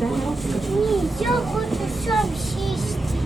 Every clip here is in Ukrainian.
Ні, я хочу сам сісти.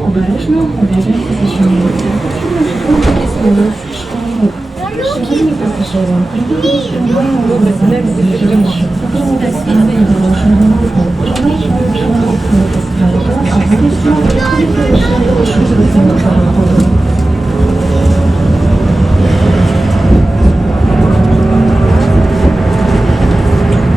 Обережно двері зачиняються. Шановні пасажири, прибудьте трамваю вулиці речі.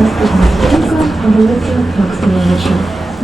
Наступна.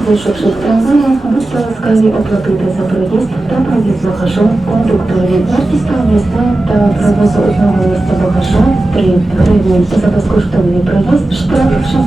Зайшовши в трамвая, будьте ласкаві оплатити за проїзд та проїзд багажу кондукторі. Вартість проїзду та провозу одного місця багажу 3 гривні. За безкоштовний проїзд штраф 60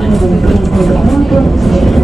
гривень. Проїзні документи звідти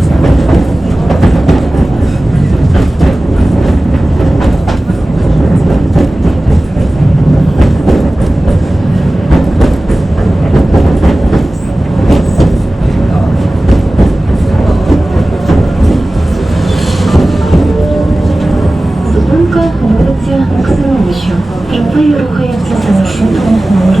Зупинка вулиця Максимовича. Трамвай рухається за маршрутом номер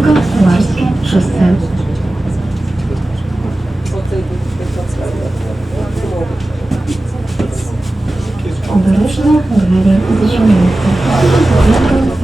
2. Кишенка, Ларське, шосе. Обережно двері зачиняються.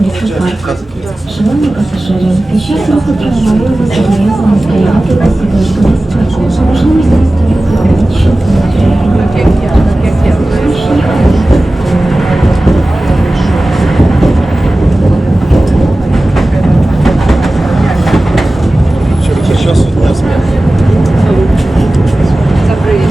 Лісопарк. Шановні пасажири, під час руху трамваю ви зобов'язані стояти у сидочку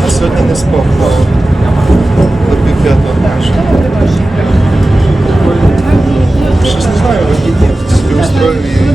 А сьогодні не спав. До пів п'ятого майже.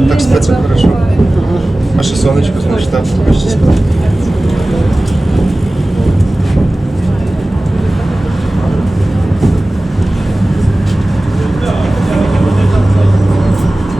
Так спеці хорошо. А ще сонечко, значить, так, ще спати.